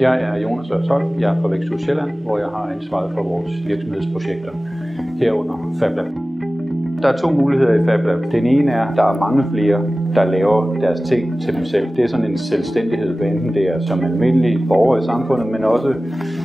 Jeg er Jonas Ørtol. Jeg er fra Væksthus Sjælland, hvor jeg har ansvaret for vores virksomhedsprojekter herunder FabLab. Der er to muligheder i FabLab. Den ene er, at der er mange flere, der laver deres ting til dem selv. Det er sådan en selvstændighed, hvad enten det er som almindelige borgere i samfundet, men også,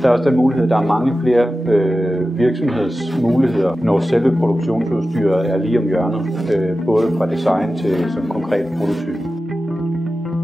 der er også den mulighed, at der er mange flere øh, virksomhedsmuligheder, når selve produktionsudstyret er lige om hjørnet, øh, både fra design til som konkret prototype.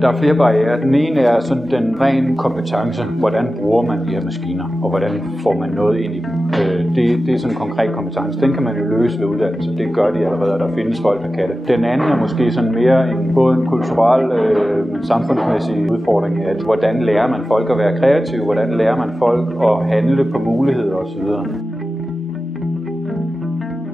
Der er flere barriere. Den ene er sådan den ren kompetence. Hvordan bruger man de her maskiner, og hvordan får man noget ind i dem? Øh, det, det er sådan en konkret kompetence. Den kan man jo løse ved uddannelse. Det gør de allerede, og der findes folk, der kan det. Den anden er måske sådan mere en, både en kulturel, øh, samfundsmæssig udfordring, at hvordan lærer man folk at være kreative? Hvordan lærer man folk at handle på muligheder osv.?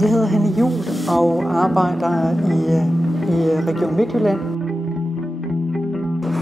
Jeg hedder Hanne Jul og arbejder i, øh, i Region Midtjylland.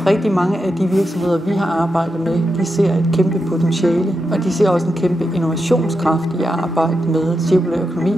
Rigtig mange af de virksomheder, vi har arbejdet med, de ser et kæmpe potentiale, og de ser også en kæmpe innovationskraft i at arbejde med cirkulær økonomi,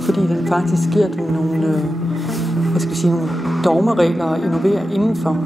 fordi den faktisk giver dem nogle, øh, hvad skal sige, nogle dogmeregler at innovere indenfor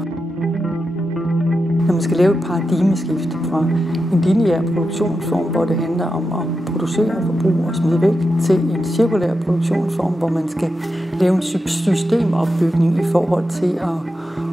når man skal lave et paradigmeskift fra en lineær produktionsform, hvor det handler om at producere, forbruge og smide væk, til en cirkulær produktionsform, hvor man skal lave en systemopbygning i forhold til at,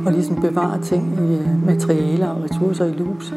at ligesom bevare ting i øh, materialer og ressourcer i lus,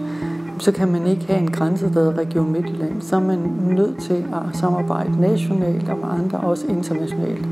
så kan man ikke have en grænse, der Region Midtjylland. Så er man nødt til at samarbejde nationalt og med andre, også internationalt.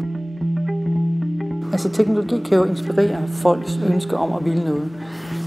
Altså teknologi kan jo inspirere folks ønske om at ville noget.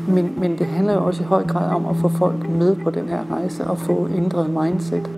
Men, men det handler jo også i høj grad om at få folk med på den her rejse og få ændret mindset.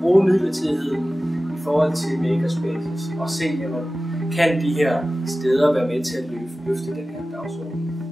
Bruge midlertidigheden i forhold til makerspaces og se, jamen, kan de her steder være med til at løfte den her dagsorden.